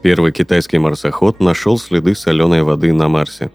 Первый китайский марсоход нашел следы соленой воды на Марсе.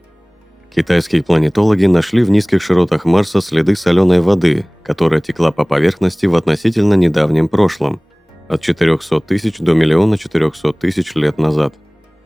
Китайские планетологи нашли в низких широтах Марса следы соленой воды, которая текла по поверхности в относительно недавнем прошлом, от 400 тысяч до миллиона 400 тысяч лет назад.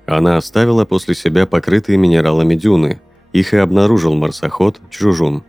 Она оставила после себя покрытые минералами дюны. Их и обнаружил марсоход Чжужун.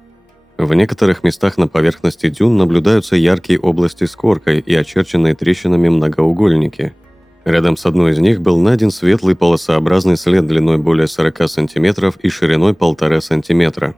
В некоторых местах на поверхности дюн наблюдаются яркие области с коркой и очерченные трещинами многоугольники – Рядом с одной из них был найден светлый полосообразный след длиной более 40 см и шириной 1,5 см.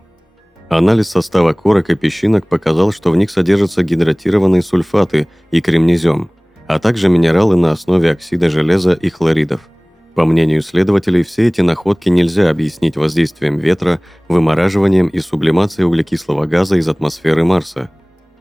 Анализ состава корок и песчинок показал, что в них содержатся гидратированные сульфаты и кремнезем, а также минералы на основе оксида железа и хлоридов. По мнению исследователей, все эти находки нельзя объяснить воздействием ветра, вымораживанием и сублимацией углекислого газа из атмосферы Марса –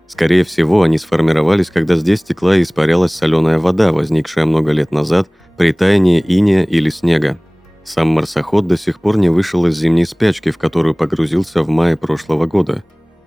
Скорее всего, они сформировались, когда здесь текла и испарялась соленая вода, возникшая много лет назад при таянии иния или снега. Сам марсоход до сих пор не вышел из зимней спячки, в которую погрузился в мае прошлого года.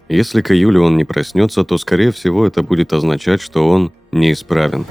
Если к июлю он не проснется, то, скорее всего, это будет означать, что он неисправен.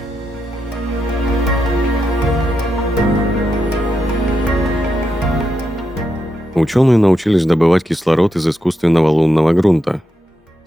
Ученые научились добывать кислород из искусственного лунного грунта,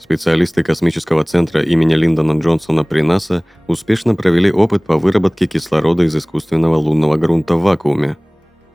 Специалисты космического центра имени Линдона Джонсона при НАСА успешно провели опыт по выработке кислорода из искусственного лунного грунта в вакууме.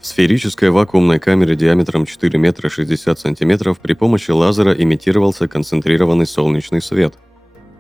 В сферической вакуумной камере диаметром 4 метра 60 сантиметров при помощи лазера имитировался концентрированный солнечный свет.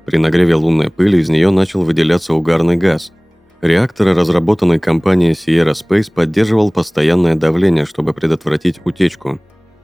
При нагреве лунной пыли из нее начал выделяться угарный газ. Реактор, разработанный компанией Sierra Space, поддерживал постоянное давление, чтобы предотвратить утечку.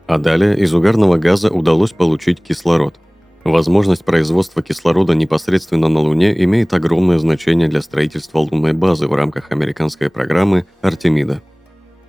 А далее из угарного газа удалось получить кислород. Возможность производства кислорода непосредственно на Луне имеет огромное значение для строительства лунной базы в рамках американской программы «Артемида».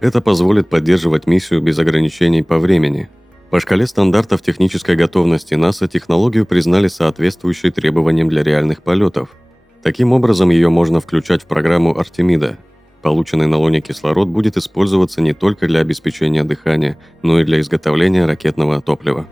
Это позволит поддерживать миссию без ограничений по времени. По шкале стандартов технической готовности НАСА технологию признали соответствующей требованиям для реальных полетов. Таким образом, ее можно включать в программу «Артемида». Полученный на Луне кислород будет использоваться не только для обеспечения дыхания, но и для изготовления ракетного топлива.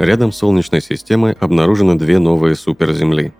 Рядом с Солнечной системой обнаружены две новые суперземли.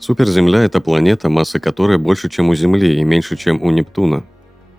Суперземля – это планета, масса которой больше, чем у Земли и меньше, чем у Нептуна.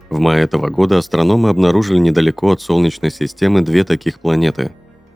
В мае этого года астрономы обнаружили недалеко от Солнечной системы две таких планеты.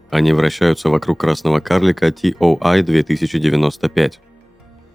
Они вращаются вокруг красного карлика TOI 2095.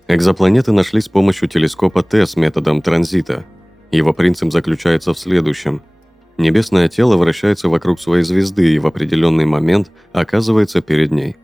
Экзопланеты нашли с помощью телескопа TESS методом транзита. Его принцип заключается в следующем – Небесное тело вращается вокруг своей звезды и в определенный момент оказывается перед ней.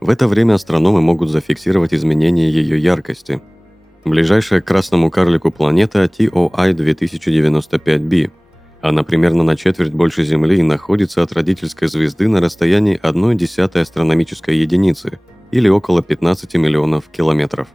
В это время астрономы могут зафиксировать изменения ее яркости. Ближайшая к красному карлику планета TOI 2095b. Она примерно на четверть больше Земли и находится от родительской звезды на расстоянии 1 десятой астрономической единицы, или около 15 миллионов километров.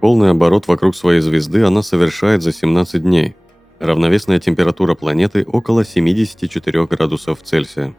Полный оборот вокруг своей звезды она совершает за 17 дней – Равновесная температура планеты около 74 градусов Цельсия.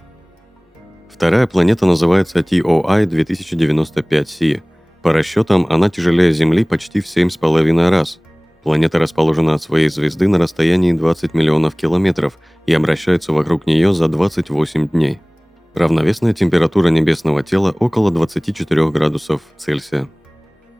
Вторая планета называется TOI 2095c. По расчетам, она тяжелее Земли почти в 7,5 раз. Планета расположена от своей звезды на расстоянии 20 миллионов километров и обращается вокруг нее за 28 дней. Равновесная температура небесного тела около 24 градусов Цельсия.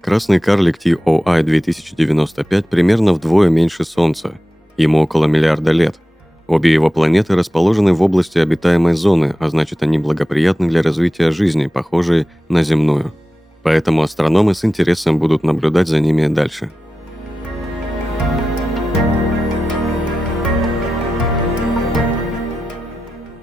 Красный карлик TOI 2095 примерно вдвое меньше Солнца – Ему около миллиарда лет. Обе его планеты расположены в области обитаемой зоны, а значит они благоприятны для развития жизни, похожей на земную. Поэтому астрономы с интересом будут наблюдать за ними дальше.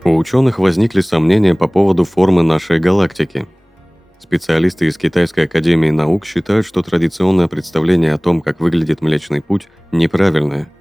У ученых возникли сомнения по поводу формы нашей галактики. Специалисты из Китайской академии наук считают, что традиционное представление о том, как выглядит Млечный Путь, неправильное –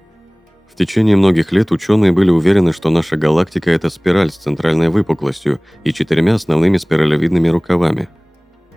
В течение многих лет ученые были уверены, что наша галактика – это спираль с центральной выпуклостью и четырьмя основными спиралевидными рукавами.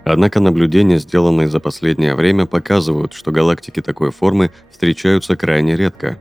Однако наблюдения, сделанные за последнее время, показывают, что галактики такой формы встречаются крайне редко.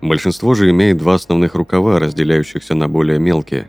Большинство же имеет два основных рукава, разделяющихся на более мелкие.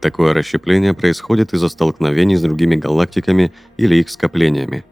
Такое расщепление происходит из-за столкновений с другими галактиками или их скоплениями.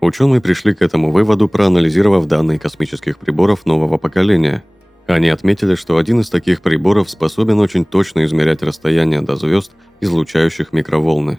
Ученые пришли к этому выводу, проанализировав данные космических приборов нового поколения – они отметили, что один из таких приборов способен очень точно измерять расстояние до звезд, излучающих микроволны.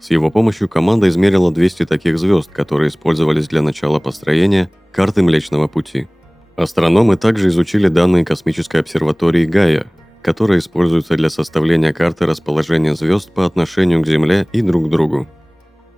С его помощью команда измерила 200 таких звезд, которые использовались для начала построения карты Млечного Пути. Астрономы также изучили данные космической обсерватории Гая, которая используется для составления карты расположения звезд по отношению к Земле и друг к другу.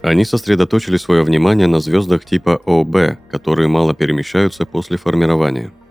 Они сосредоточили свое внимание на звездах типа ОБ, которые мало перемещаются после формирования –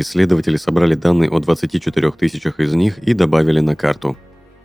Исследователи собрали данные о 24 тысячах из них и добавили на карту.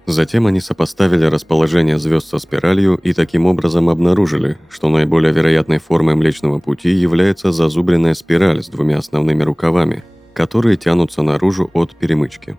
Затем они сопоставили расположение звезд со спиралью и таким образом обнаружили, что наиболее вероятной формой Млечного Пути является зазубренная спираль с двумя основными рукавами, которые тянутся наружу от перемычки.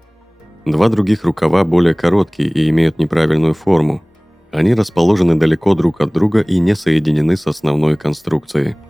Два других рукава более короткие и имеют неправильную форму. Они расположены далеко друг от друга и не соединены с основной конструкцией –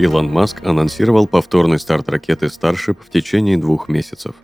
Илон Маск анонсировал повторный старт ракеты Starship в течение двух месяцев.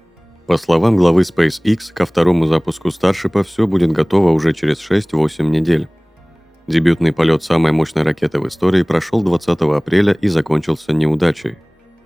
По словам главы SpaceX, ко второму запуску Starship все будет готово уже через 6-8 недель. Дебютный полет самой мощной ракеты в истории прошел 20 апреля и закончился неудачей.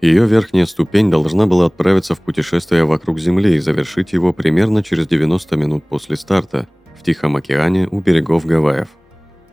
Ее верхняя ступень должна была отправиться в путешествие вокруг Земли и завершить его примерно через 90 минут после старта в Тихом океане у берегов Гавайев.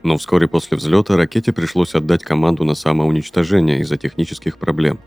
Но вскоре после взлета ракете пришлось отдать команду на самоуничтожение из-за технических проблем.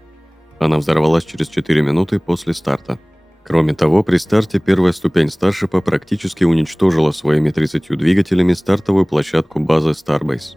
Она взорвалась через 4 минуты после старта. Кроме того, при старте первая ступень Старшипа практически уничтожила своими 30 двигателями стартовую площадку базы Starbase.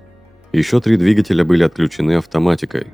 Еще три двигателя были отключены автоматикой.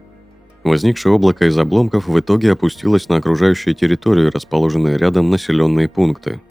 Возникшее облако из обломков в итоге опустилось на окружающую территорию, расположенные рядом населенные пункты.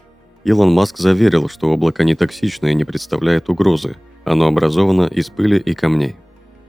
Илон Маск заверил, что облако не токсичное и не представляет угрозы, оно образовано из пыли и камней.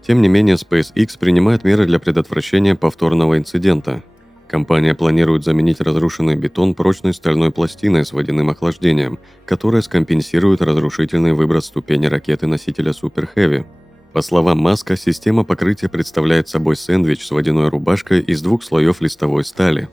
Тем не менее, SpaceX принимает меры для предотвращения повторного инцидента. Компания планирует заменить разрушенный бетон прочной стальной пластиной с водяным охлаждением, которая скомпенсирует разрушительный выброс ступени ракеты-носителя Super Heavy. По словам Маска, система покрытия представляет собой сэндвич с водяной рубашкой из двух слоев листовой стали.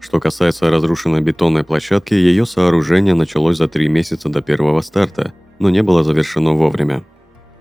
Что касается разрушенной бетонной площадки, ее сооружение началось за три месяца до первого старта – но не было завершено вовремя.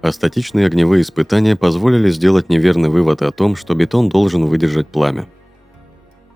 А статичные огневые испытания позволили сделать неверный вывод о том, что бетон должен выдержать пламя.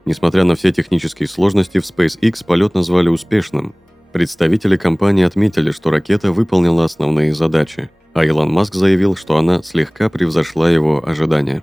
Несмотря на все технические сложности, в SpaceX полет назвали успешным. Представители компании отметили, что ракета выполнила основные задачи, а Илон Маск заявил, что она слегка превзошла его ожидания.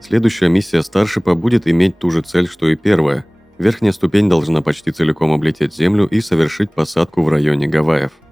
Следующая миссия Старшипа будет иметь ту же цель, что и первая. Верхняя ступень должна почти целиком облететь Землю и совершить посадку в районе Гавайев –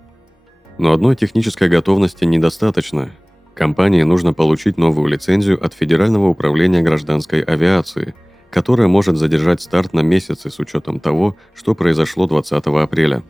но одной технической готовности недостаточно. Компании нужно получить новую лицензию от Федерального управления гражданской авиации, которая может задержать старт на месяцы с учетом того, что произошло 20 апреля.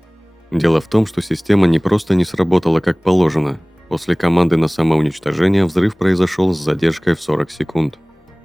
Дело в том, что система не просто не сработала как положено. После команды на самоуничтожение взрыв произошел с задержкой в 40 секунд.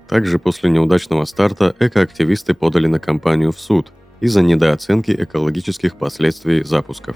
Также после неудачного старта экоактивисты подали на компанию в суд из-за недооценки экологических последствий запусков.